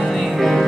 darling.